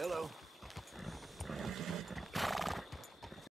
Hello.